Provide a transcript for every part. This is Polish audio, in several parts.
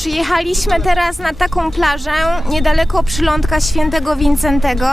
Przyjechaliśmy teraz na taką plażę niedaleko przylądka świętego Wincentego.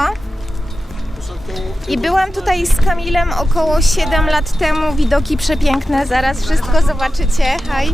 I byłam tutaj z Kamilem około 7 lat temu. Widoki przepiękne, zaraz wszystko zobaczycie. Haj,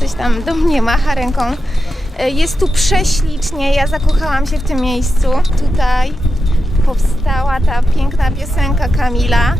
coś tam do mnie macha ręką. Jest tu prześlicznie, ja zakochałam się w tym miejscu. Tutaj powstała ta piękna piosenka Kamila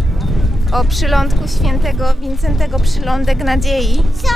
o przylądku świętego Wincentego, przylądek nadziei. Co?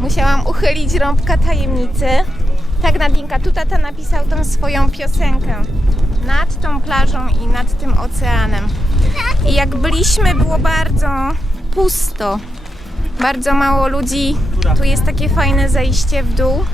Musiałam uchylić rąbka tajemnicy. Tak, Nadinka, tu tata napisał tą swoją piosenkę. Nad tą plażą i nad tym oceanem. I jak byliśmy, było bardzo pusto. Bardzo mało ludzi. Tu jest takie fajne zejście w dół.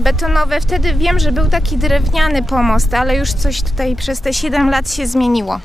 Betonowe. Wtedy wiem, że był taki drewniany pomost, ale już coś tutaj przez te 7 lat się zmieniło.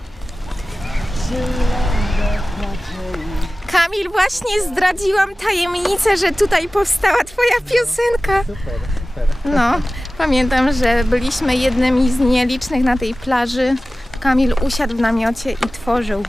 Kamil, właśnie zdradziłam tajemnicę, że tutaj powstała Twoja piosenka. Super, super. No, pamiętam, że byliśmy jednymi z nielicznych na tej plaży. Kamil usiadł w namiocie i tworzył.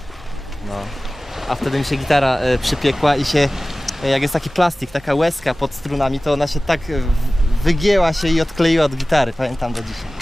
No. A wtedy mi się gitara e, przypiekła i się, e, jak jest taki plastik, taka łezka pod strunami, to ona się tak e, w- wygięła się i odkleiła od gitary, pamiętam do dzisiaj.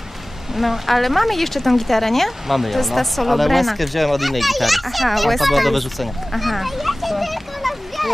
No, ale mamy jeszcze tą gitarę, nie? Mamy ją, To jest no. ta solo Ale Brena. łezkę wziąłem od innej gitary. Aha, Tam to łezka była do jest. wyrzucenia. Aha.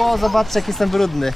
O, zobaczcie jak jestem brudny.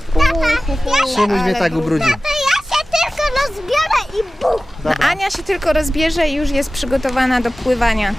Szymuś mnie Ale tak brudny. ubrudził. To ja się tylko rozbiorę i buch. No, Ania się tylko rozbierze i już jest przygotowana do pływania.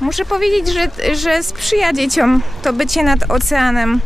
Muszę powiedzieć, że, że sprzyja dzieciom to bycie nad oceanem.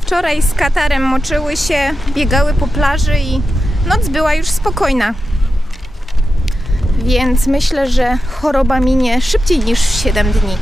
Wczoraj z katarem moczyły się, biegały po plaży i noc była już spokojna. Więc myślę, że choroba minie szybciej niż 7 dni.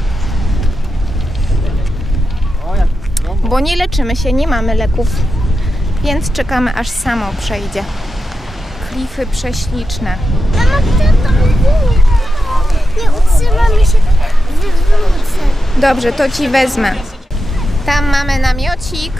Bo nie leczymy się, nie mamy leków, więc czekamy aż samo przejdzie. Klify prześliczne. Nie utrzymamy się, wywrócę. Dobrze, to ci wezmę. Tam mamy namiocik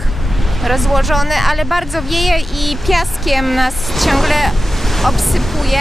rozłożony, ale bardzo wieje i piaskiem nas ciągle obsypuje.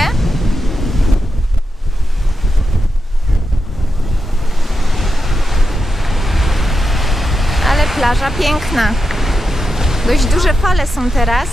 Ale plaża piękna. Dość duże fale są teraz.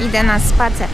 Idę na spacer.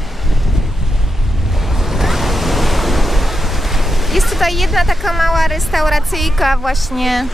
Jest tutaj jedna taka mała restauracyjka, właśnie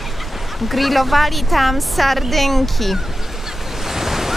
grillowali tam sardynki.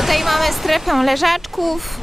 Tutaj mamy strefę leżaczków.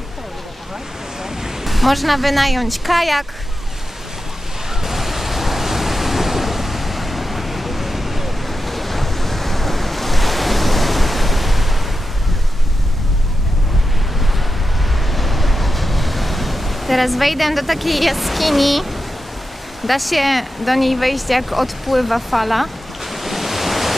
Można wynająć kajak. Teraz wejdę do takiej jaskini. Da się do niej wejść jak odpływa fala.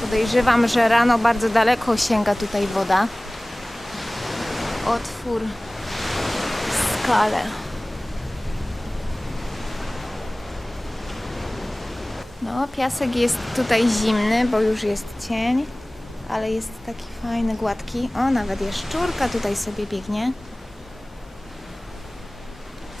Podejrzewam, że rano bardzo daleko sięga tutaj woda. Otwór w skale. No, piasek jest tutaj zimny, bo już jest cień, ale jest taki fajny, gładki. O, nawet jaszczurka tutaj sobie biegnie.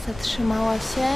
Zatrzymała się,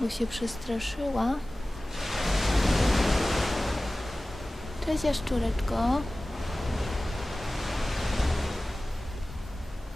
bo się przestraszyła. Cześć jaszczureczko.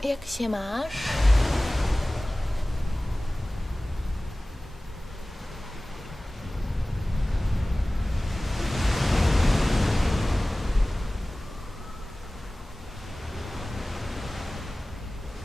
Jak się masz?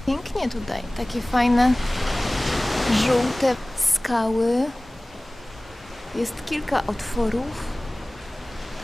Pięknie tutaj, takie fajne żółte skały. Jest kilka otworów.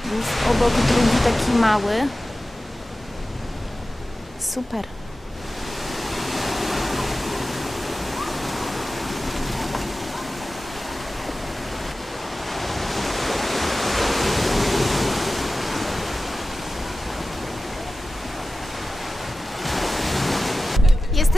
Jest obok drugi taki mały. Super.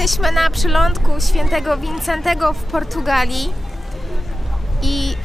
Jesteśmy na przylądku świętego Wincentego w Portugalii i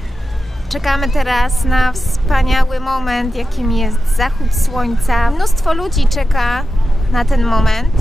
czekamy teraz na wspaniały moment, jakim jest zachód słońca. Mnóstwo ludzi czeka na ten moment.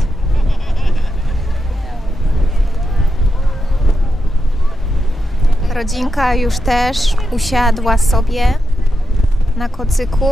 Rodzinka już też usiadła sobie na kocyku.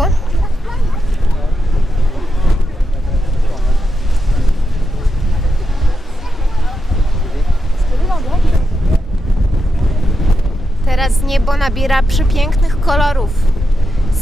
Teraz niebo nabiera przepięknych kolorów.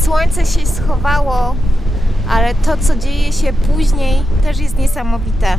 Słońce się schowało, ale to, co dzieje się później, też jest niesamowite.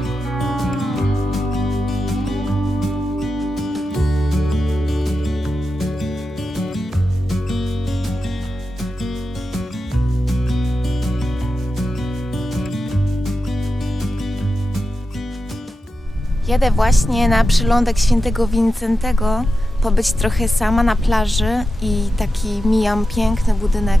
Jadę właśnie na przylądek świętego Wincentego, pobyć trochę sama na plaży i taki mijam piękny budynek,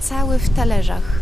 cały w talerzach.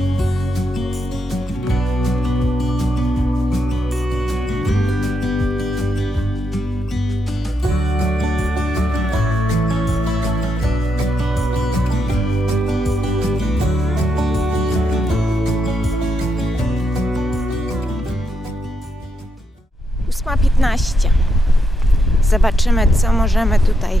Zobaczymy, co możemy tutaj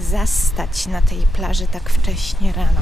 zastać na tej plaży tak wcześnie rano.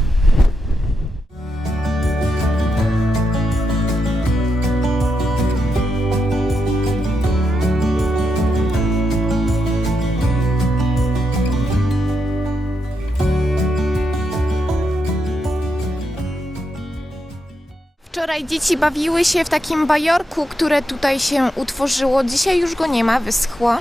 Wczoraj dzieci bawiły się w takim bajorku, które tutaj się utworzyło. Dzisiaj już go nie ma, wyschło.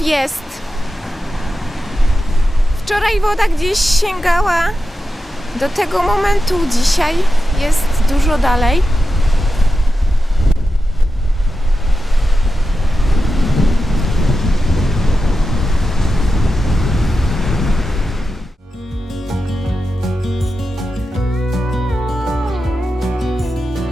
Jest! Wczoraj woda gdzieś sięgała do tego momentu, dzisiaj jest dużo dalej.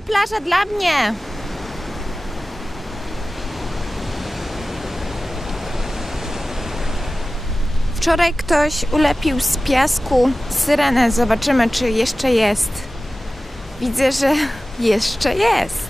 Plaża dla mnie. Wczoraj ktoś ulepił z piasku syrenę. Zobaczymy, czy jeszcze jest. Widzę, że jeszcze jest.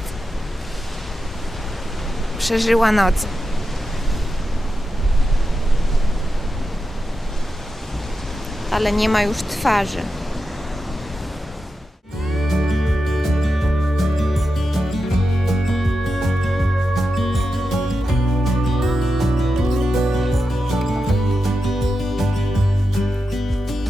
Przeżyła noc. Ale nie ma już twarzy.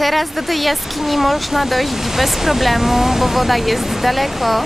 Teraz do tej jaskini można dojść bez problemu, bo woda jest daleko.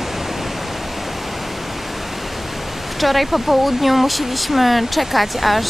Wczoraj po południu musieliśmy czekać, aż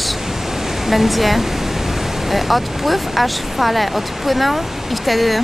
będzie e, odpływ, aż fale odpłyną i wtedy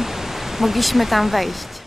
mogliśmy tam wejść.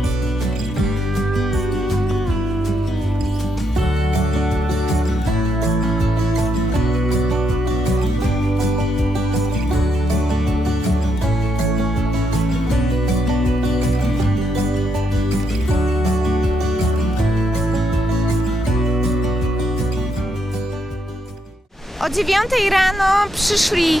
O 9 rano przyszli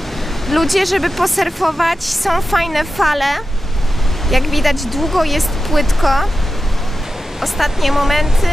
ludzie, żeby posurfować. Są fajne fale. Jak widać, długo jest płytko. Ostatnie momenty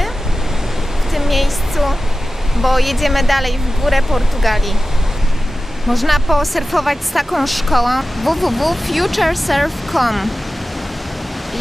w tym miejscu, bo jedziemy dalej w górę Portugalii. Można posurfować z taką szkołą www.futuresurf.com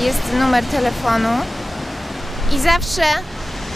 Jest numer telefonu. I zawsze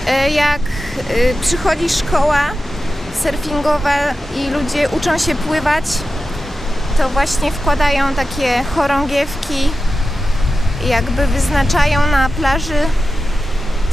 e, jak e, przychodzi szkoła, surfingowe i ludzie uczą się pływać, to właśnie wkładają takie chorągiewki, jakby wyznaczają na plaży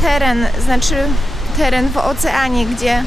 teren, znaczy teren w oceanie, gdzie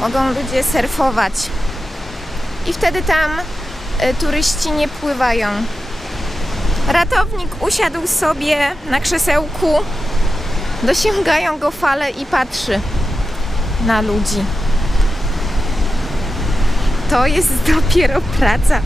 mogą ludzie surfować. I wtedy tam e, turyści nie pływają. Ratownik usiadł sobie na krzesełku, dosięgają go fale i patrzy na ludzi. To jest dopiero praca.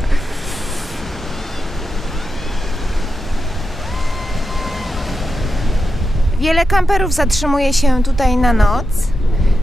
Wiele kamperów zatrzymuje się tutaj na noc,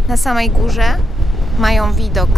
na samej górze. Mają widok,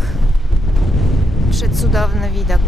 przecudowny widok.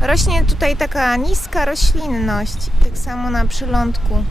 Rośnie tutaj taka niska roślinność, tak samo na przylądku.